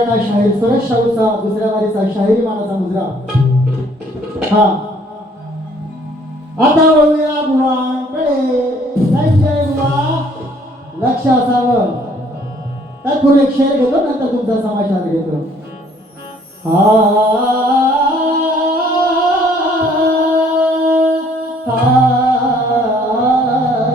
रसिक शाहीर. सुरेश शाहूचा दुसऱ्या वारीचा शाहीर मानाचा मुजरा. हा. आता वळूया बुवांकडे संजय बुवा लक्ष असावं. तत्पूर्वी एक शेर घेतो नंतर तुमचा समाचार घेतो. हा.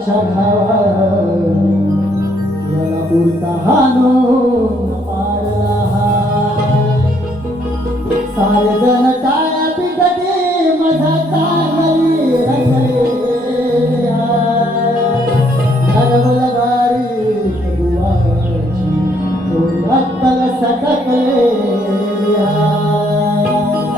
शब्दाच्या घावा याला पुरता हानून पाडला सारे जण टाळ्या पिटते माझा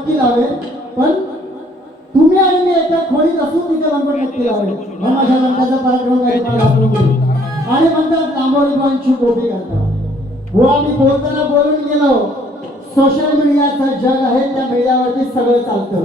नक्की लावेल. पण तुम्ही आणि मी एका खोलीत असून तिथे लंगोट नक्की लावेल. मग माझ्या लंगाचा पराक्रम काही काळ आपण आणि म्हणतात तांबोळी बुवांची गोपी घालतात हो आम्ही बोलताना बोलून गेलो. सोशल मीडियाचं जग आहे त्या मीडियावरती सगळं चालतं.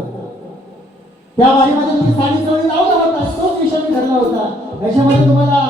त्या वारीमध्ये तुम्ही साडी चोळी लावला होता. तोच विषय मी धरला होता. याच्यामध्ये तुम्हाला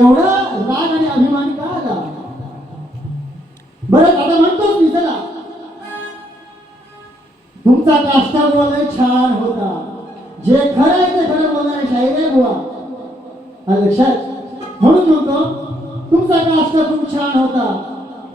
एवढा राग आणि अभिमान का आला? बरं आता म्हणतोच मी चला. तुमचा काष्टा बोलय छान होता. जे खरं आहे ते खरं बोलणारे शाहीर बुवा. लक्षात? म्हणून म्हणतो तुमचा काष्टा खूप छान होता.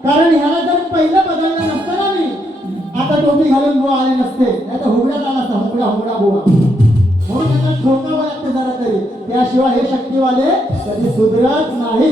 कारण ह्याला जर पहिलं बदललं नसतं ना मी आता टोपी घालून बुवा आले नसते. नाही तर हुगड्यात आला असता हुगडा हुगडा बुवा. म्हणून त्यांना ठोकावं लागते जरा तरी. त्याशिवाय हे शक्तीवाले कधी सुधरत नाही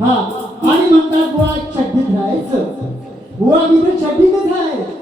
हा. आणि म्हणतात बुवा छड्डीत राहायचं. बुवा मी तर छड्डीतच आहे. मी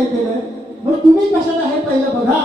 काय केलंय. मग तुम्ही कशाला हे पहिलं बघा.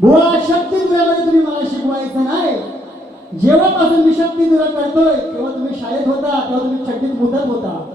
बुवा शक्ती दुरामध्ये तुम्ही मला शिकवायचं नाही. जेव्हापासून मी शक्ती दुरा करतोय तेव्हा तुम्ही शाळेत होता तेव्हा तुम्ही चड्डीत मुदत होता.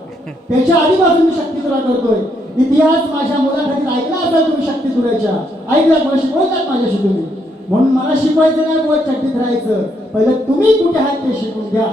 त्याच्या आधीपासून मी शक्ती दुरा करतोय. इतिहास माझ्या मुलाखतीत ऐकला असाल तुम्ही शक्ती दुराच्या ऐकला मला शिकवतात माझ्याशी तुम्ही? म्हणून मला शिकवायचं नाही बुवा चड्डीत राहायचं. पहिलं तुम्ही कुठे आहात ते शिकून घ्या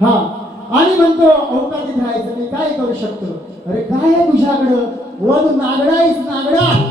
हा. आणि म्हणतो अवकाशात राहायचं. मी काय करू शकतो? अरे काय आहे तुझ्याकडं? वन नागडा इस नागडा.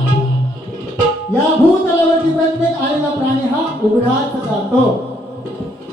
या भूतलावरती प्रत्येक आलेला प्राणी हा उघडाच जातो.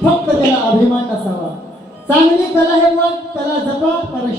फक्त त्याला अभिमान नसावा. चांगली कला हे मग त्याला जपा कारण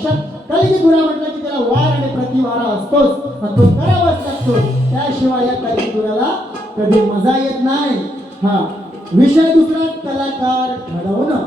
कलगी गुरा म्हटलं की त्याला वार आणि प्रतिवारा असतोच आणि तो करावाच लागतो. त्याशिवाय या कलगी गुराला कधी मजा येत नाही. हा. विषय दुसरा कलाकार घडवणं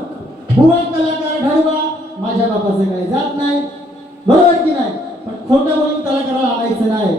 बुवा कलाकार घडवा माझ्या बापाचं काही जात नाही. बरोबर की नाही? पण म्हणून त्याला करायला आणायचं नाही.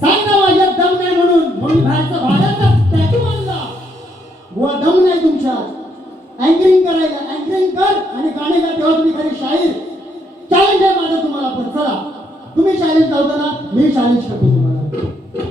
सांग ना माझ्या दम नाही म्हणून म्हणून बाहेरचा भाड्याचा टॅटू आणला. बुवा दम नाही तुमच्या. अँकरिंग करायला अँकरिंग कर आणि गाणे गा तेव्हा तुम्ही खरी शाहीर. चॅलेंज आहे माझं तुम्हाला पण चला. तुम्ही चॅलेंज लावताना मी चॅलेंज करतो तुम्हाला.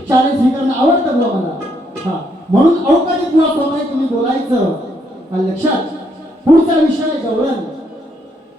चॅलेंज स्वीकारणं आवडतं बुवा मला. हा. म्हणून अवकाळी बुवा सोमाई तुम्ही बोलायचं. लक्षात पुढचा विषय जवळ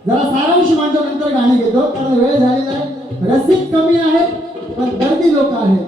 जरा सारांश मांडतो नंतर गाणे घेतो. कारण वेळ झालेला आहे. रसिक कमी आहे पण गर्दी लोक आहेत.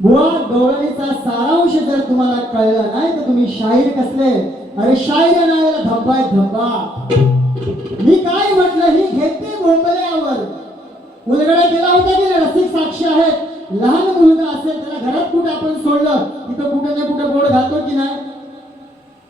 बुवा गवळणीचा सारांश जर तुम्हाला कळला नाही तर तुम्ही शाहीर कसले? अरे शाहीर नाही धब्बा आहे धब्बा. मी काय म्हटलं ही घेते बोंबल्यावर. उलगडा केला होता की नाही? रसिक साक्षी आहेत. लहान मुलगा असेल त्याला घरात कुठे आपण सोडलं? तिथं कुठे ना कुठे गोड घालतो की नाही?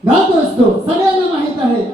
घालतो असतो सगळ्यांना माहीत आहे.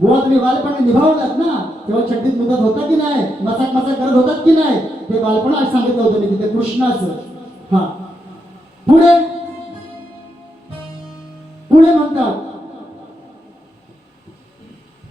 बुवा तुम्ही बालपण निभावलात ना तेव्हा चड्डीत मुदत होता की नाही मसाक मसाक करत होतात की नाही ते बालपण आज सांगितलं होतं मी तिथे कृष्णाचं. हा. पुढे. पुढे म्हणतात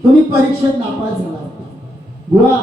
तुम्ही परीक्षेत नापास झाला बुवा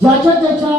ज्याच्या ज्याच्या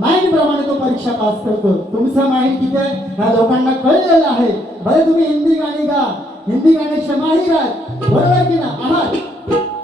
माइंड प्रमाणे तो परीक्षा पास करतो तुमचं माइंड किती आहे? ह्या लोकांना कळलेलं आहे. बरे तुम्ही हिंदी गाणी गा हिंदी गाण्याचे माहीर आहात बरोबर की ना आहात.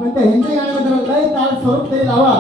पण त्या हिंदी गाण्याबद्दल लय ताल स्वरूप तरी लावा.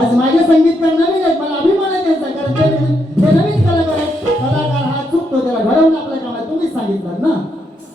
आज माझे संगीतकार नवीन आहेत मला अभिमान आहे त्यांचा कारण ते ते नवीन कलाकार आहेत. कलाकार हा चुकतो त्याला घडवून आपल्या कामात तुम्हीच सांगितलं ना?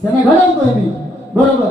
त्यांना घडवतोय मी. बरोबर.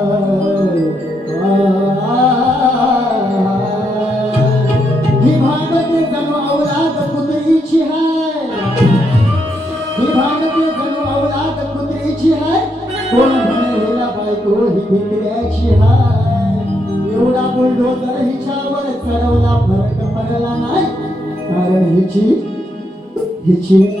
हिची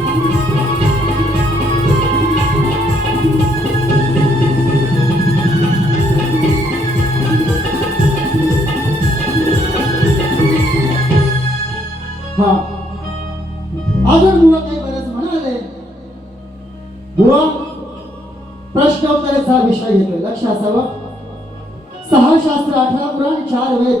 लक्ष सहा शास्त्र अठरा पुराण चार वेद.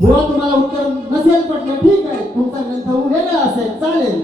मुळात तुम्हाला उत्तर नसेल पटलं ठीक आहे. तुमचा ग्रंथ वेगळा असेल चालेल.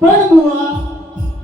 पण बुवा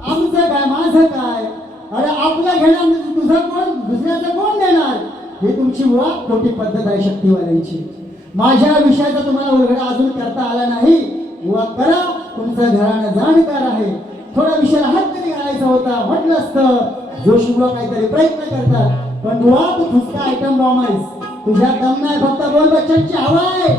आमचं काय माझं काय? अरे आपल्या घेणार तुझा कोण? दुसऱ्याचं कोण देणार? हे तुमची मुळात खोटी पद्धत आहे शक्तीवाल्यांची. माझ्या विषयाचा तुम्हाला उलगडा अजून करता आला नाही. मुळात करा. तुमचं घराणं जाणकार आहे. थोडा विषय हात तरी घालायचा होता. म्हटलं असतं. जोश बुवा काहीतरी प्रयत्न करतात. पण बुवा तू फुसका आयटम बॉम्ब आहेस तुझ्या दम नाही फक्त बोल बच्चनची हवा आहे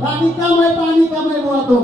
पाणी काम आहे पाणी काम आहे बुवा तू.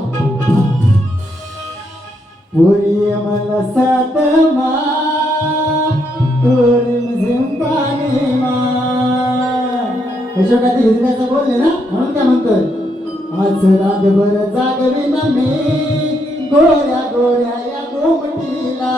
पुरी मला सात मा तुरी पाणी मा. यशोकाती हिजड्याचं बोलले ना म्हणून काय म्हणतोय. आज रातभर ना मी गोऱ्या गोऱ्या या गोमटीला.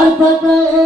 अर्थ कळे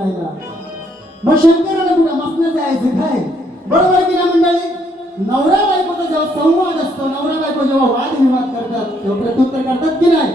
पार्वती मग शंकराला कुठं मसनं जायचं काय? बरोबर की ना मंडळी? नवरा बायकोचा जेव्हा संवाद असतो नवरा बायको जेव्हा वादविवाद करतात तेव्हा प्रत्युत्तर करतात की नाही?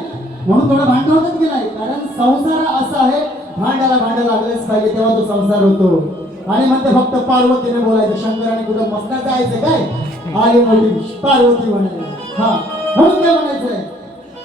म्हणून थोडं भांडण होतात की नाही? कारण संसार असा आहे भांड्याला भांडं लागलेच पाहिजे तेव्हा तो संसार होतो. आणि म्हणते फक्त पार्वतीने बोलायचं शंकराने कुठं मसना जायचं काय? आले मोठी पार्वती म्हणायला हा म्हणून काय म्हणायचंय?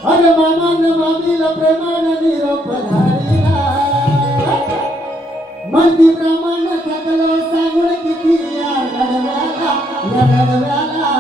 अरे मामान मामीला प्रेमान निरोप धारी मंदी प्रमाण थकलो सांगून किती या नडव्याला या नडव्याला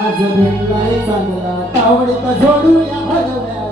आज भेटलाय चांगला. तावडीत जोडूया भरव्याला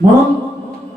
म्हणून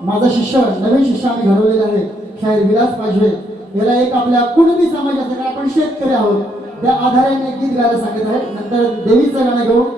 माझा शिष्य नवीन शिष्य आम्ही घडवलेला आहे शाहीर विलास पाजवे याला एक आपल्या कुणबी समाजाचा कारण आपण शेतकरी आहोत. त्या आधारे मी गीत गायला सांगत आहे. नंतर देवीचं गाणं घेऊन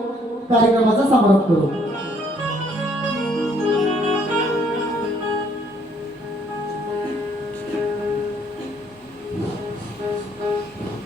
कार्यक्रमाचा समारोप करू.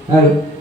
हॅलो.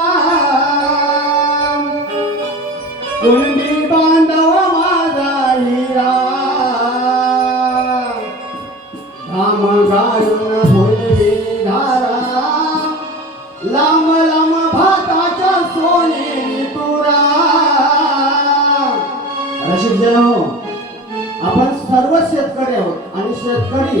शेतकरी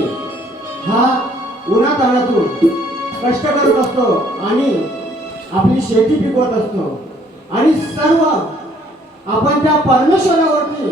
हा उन्हातानातून कष्ट करत असतो आणि आपली शेती पिकवत असतो. आणि सर्व आपण त्या परमेश्वरावरती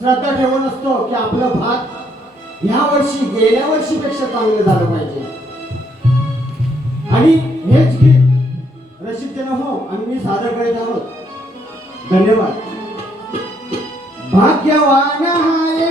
श्रद्धा ठेवून असतो की आपलं भात ह्या वर्षी गेल्या वर्षीपेक्षा चांगलं झालं पाहिजे. आणि हेच गीत रशीद हो आणि मी सादर करीत आहोत. धन्यवाद. भाग्यवान हाय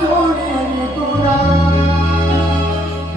જોડે ને તોરા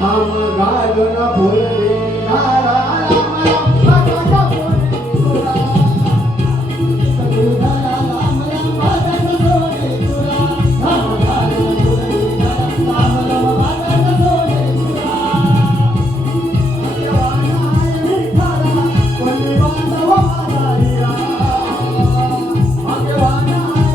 રામ રાજ ના ભોલે